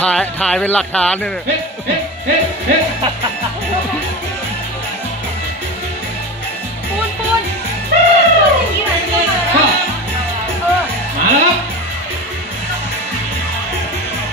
ถ่ายถ่ายเป็นหลักฐานเนี่ยปูนปูนอย่างนี้เลยมาแล้ว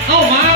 เอ้ามา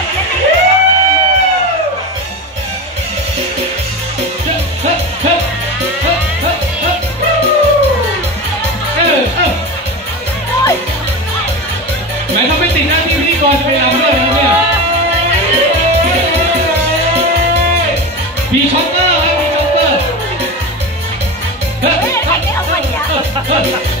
Yeah.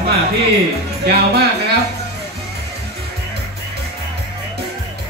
ขบวนขันหมากที่ยาวมากนะครับ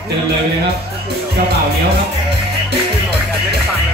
เดินเลยเลยครับเจ้าบ่าเนี้ยวครับโหลดกันไม่ได้ฟังเล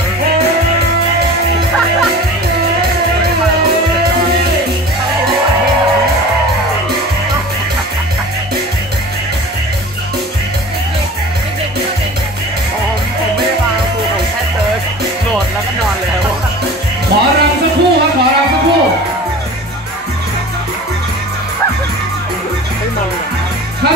ย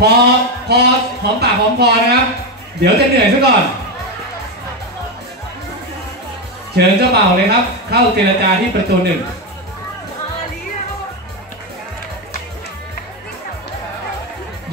พอพอหอมปากหอมคอนะครับ เดี๋ยวจะเหนื่อยซะก่อน เชิญเจ้าบ่าวเลยครับ เข้าเจรจาที่ประตูหนึ่ง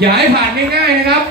อย่าให้ผ่านง่ายๆนะครับ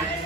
าม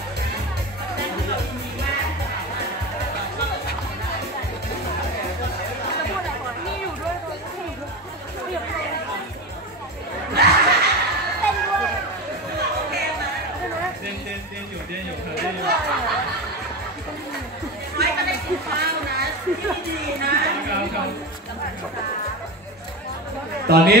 ตอนนี้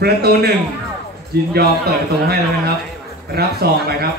ประตูหนึ่งยินยอมเปิดประตูให้แล้วนะครับ รับซองไปครับ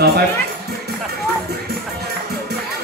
ต่อไป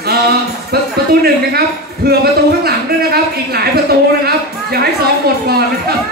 เออปประตูหนึ่งนะครับ เผื่อประตูข้างหลังด้วยนะครับ อีกหลายประตูนะครับ อย่าให้ซองหมดก่อนนะครับ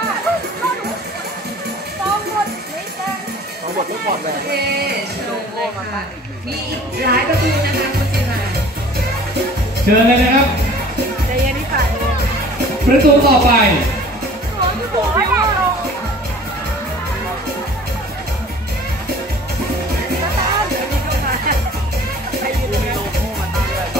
เคเชิญเลยค่ะมีอีกหลายประตูนะคะคุณจิราเชิญเลยนะครับใจเย็นที่ฝ่ายเลยประตูต่อไป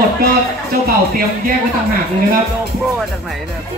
หมดก็เจ้าเบ่าวเตรียมแยกไว้ต่างหากเลยนะครับโลโก้มาจากไหนเนี่ยครู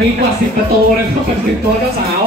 มีกว่าสิบประตูเลยครับเป็นสิบตัวเจ้าสาว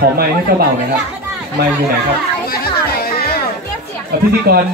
ขอไมค์ให้เจ้าเบ่าวหนะครับ ไมค์อยู่ไหนครับเอ่อพิธีกร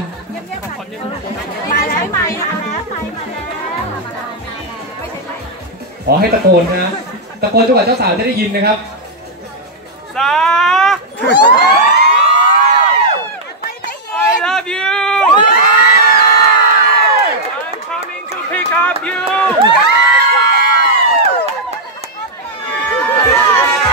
มาแล้วมาแล้วมาแล้วมาแล้วขอให้ตะโกนนะ ตะโกนจนกว่าเจ้าสาวจะได้ยินนะครับสา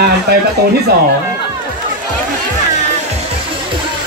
ผ่านไปประตูที่สอง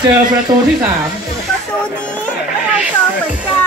เจอประตูที่สามประตูนี้เราจองเหมือนกัน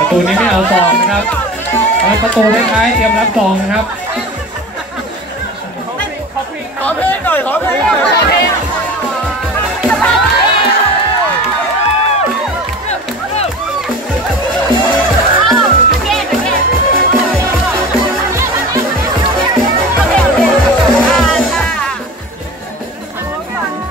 ประตูนี้ไม่เอาซองนะครับเอาประตูท้ายๆเตรียมรับซองนะครับขอเพลงหน่อยขอเพลงหน่อย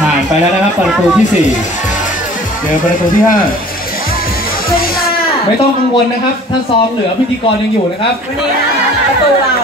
ผ่านไปแล้วนะครับประตูที่สี่เจอประตูที่ห้าสวัสดีค่ะไม่ต้องกังวลนะครับ ถ้าซองเหลือพิธีกรยังอยู่นะครับ วันนี้นะคะประตูเรา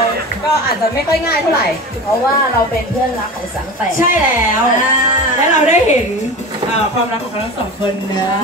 ก็อาจจะไม่ค่อยง่ายเท่าไหร่ เพราะว่าเราเป็นเพื่อนรักของสังแปด ใช่แล้วและเราได้เห็นเอ่อความรักของเขาทั้งสองคนเนอะ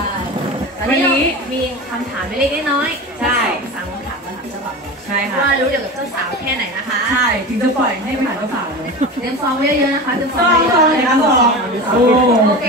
วันนี้มีคำถามเล็กๆน้อยๆใช่สามคำถามมาถามเจ้าบ่าวใช่ค่ะว่ารู้เกี่ยวกับเจ้าสาวแค่ไหนนะคะใช่ถึงจะปล่อยให้ผ่านเจ้าสาวเลยเตรียมซองไว้เยอะๆนะคะเตรียมซซอองงไว้ซองเยเลยอะนะซองโอ้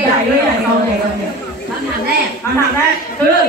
ใหญ่ด้วยใหญ่ซองใหญ่ซองใหญ่ๆคำถามแรกคำถามแรกคือ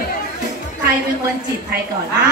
ใครเป็นคนจีบใครก่อนอ่า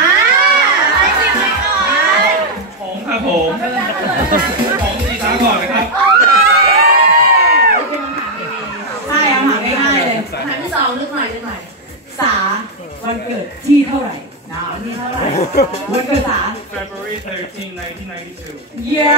ที่เท่าไหร่วันเกิดสา February 13 1992เย้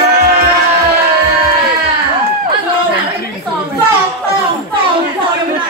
เอาซองถามไม่ได้ซองเลยสองสองสองสองยังไม่ได้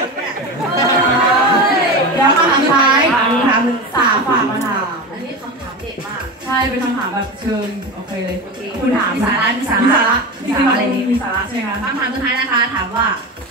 เดี๋ยวคำถามสุดท้ายคำถามหนึ่งสาฝากมาถาม อันนี้คำถามเด็ดมาก ใช่ เป็นคำถามแบบเชิญโอเคเลยโอเคคุณถามมีสาระมีสาระมีสาระจริงๆอะไรนี้มีสาระใช่ไหมคะคำถามสุดท้ายนะคะ ถามว่า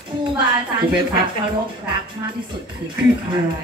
ครูบาอาจารย์ที่เคารพรักมากที่สุดคือคือใคร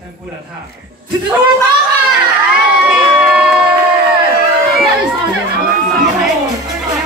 ท่านพุทธทาส ถูกต้องค่ะเรื่องซองเนี่ยเอาซองไหม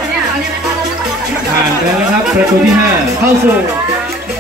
เนี่ยเอาเนี่ยไหมคะผ่านไปแล้วนะครับ ประตูที่ห้าเข้าสู่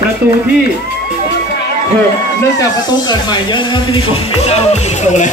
ประตูที่หกเนื่องจากประตูเกิดใหม่เยอะนะครับพิธีกรไม่เจ้าประตูแล้ว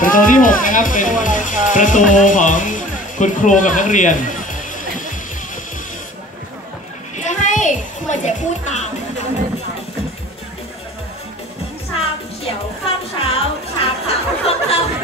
ประตูที่ 6 นะครับ เป็นประตูของคุณครูกับนักเรียน เขียวข้ามเช้าชาขาวข้ามค่ำ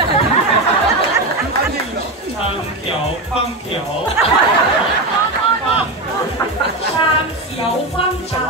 ทางเขียวข้างเขียวชามเขียวคว่ำเช้า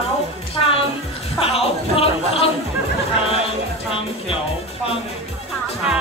ชามขาวคว่ำค่ทางทางเขียวข้างเช้า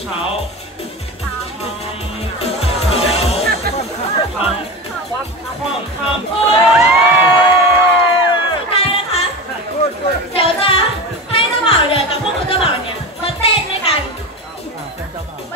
เช้าทางเขียวทางข้างข้าม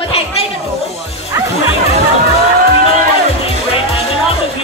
มาแข่งเต้นกันหนู And then also, if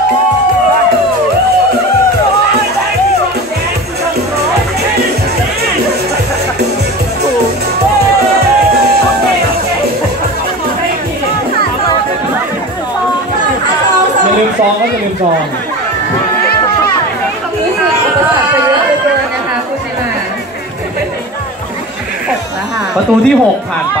ประตูที่ 6 ผ่านไป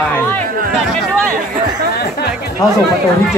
เข้าสู่ประตูที่ 7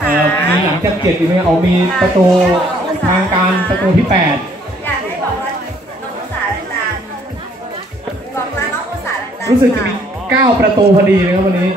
เอ่อมีหลังจากเจ็ดอีกไหมเอามีประตูทางการประตูที่8อยากให้บอกว่าน้องภาษาดังๆบอกมาน้องภาษาดังๆรู้สึกจะมี 9 ประตูพอดีนะครับวันนี้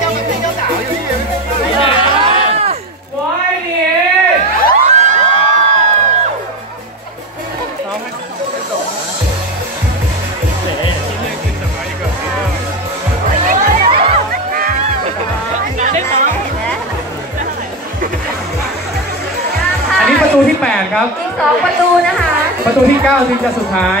ที่ 8 ครับ อีกสองประตูนะคะ ประตูที่ 9 ถึงจะสุดท้าย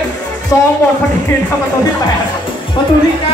F ซองหมดพอดีครับประตูที่ 8 ประตูที่ 9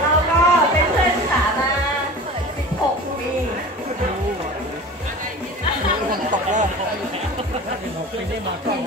เราก็เป็นเพื่อนสามา16ปี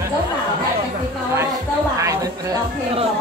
เจ้าสาวแอบกระซิบมาว่าเจ้าบ่าวร้องเพลงเพรา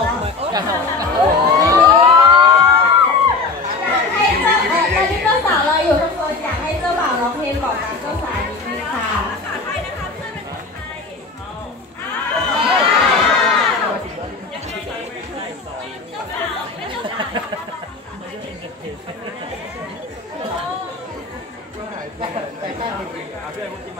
ะ ตอนนี้เจ้าสาวเราอยู่ข้างบนอยากให้เจ้าบ่าวร้องเพลงบอกรักเจ้าสาวนิดนึงค่ะ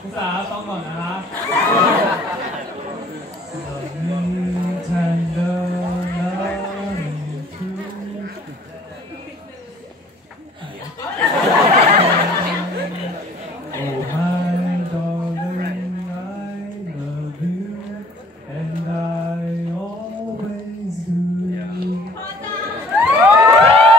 คุณสาวต้องก่อนนะครั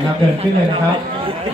นะครับ เดินขึ้นเลยนะครับ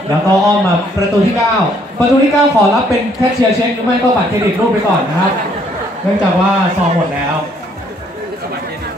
แล้วก็อ้อมมาประตูที่ 9 ประตูที่ 9 ขอรับเป็นแคชเชียร์เช็คหรือไม่ก็บัตรเครดิตรูปไปก่อนนะครับ เนื่องจากว่าซองหมดแล้วเดี๋ยวจะบบนี้นะ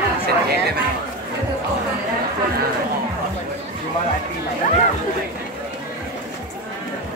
คะเซ็นเค้กได้ไหมก็คือออกมาด้านข้าง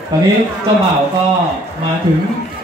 ตอนนี้เจ้าบ่าวก็มาถึง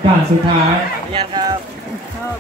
ด่านสุดท้าย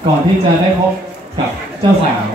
ก่อนที่จะได้พบกับเจ้าสาว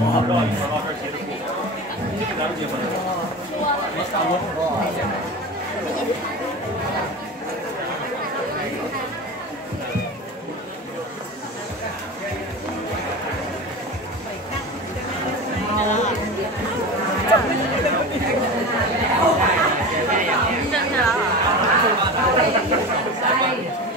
我好不知道，你们老儿结的婚，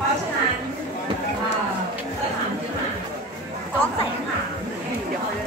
เพราะฉะนั้นเออจะถามที่มาสองแสนค่ะเดี๋ยวเขาจะ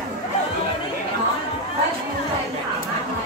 เนาะแล้วคุณเคยถามว่าอะไร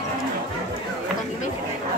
ตอนนี้ไม่เห็นเลยค่ะ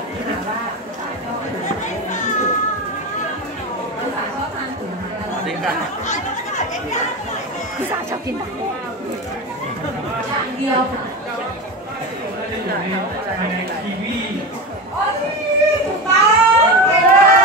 ว่าคุณสาชอบทานถุงเดียวจริงกันคุณสาชอบกินแบบอย่างเดียวค่ะ ภายในทีวี โอ้ยถูกต้องเก่งเลย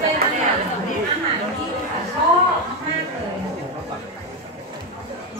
เป็นอาหารที่ค่ะชอบมากเลย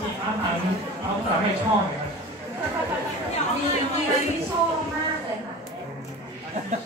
มีอาหารเอา สาวให้ชอบนะครับมีมีอะไรที่ชอบมากเลยค่ะ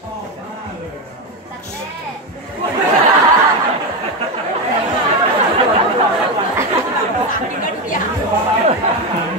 ชอบมากเลยอาหาร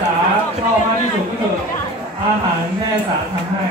สาชอบมากที่สุดก็คืออาหารแม่สาทำให้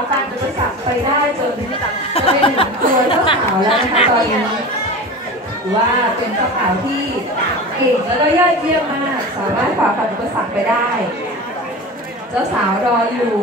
ารถฝ่าฟันอุปสรรคไปได้จนจะเป็นตัวเจ้าสาวแล้วนะคะตอนนี้ถือว่าเป็นเจ้าสาวที่เก่งแล้วก็ยอดเยี่ยมมาก สามารถฝ่าฟันอุปสรรคไปได้ เจ้าสาวรออยู่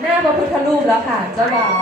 หน้าพระพุทธรูปแล้วค่ะ เจ้าบ่าว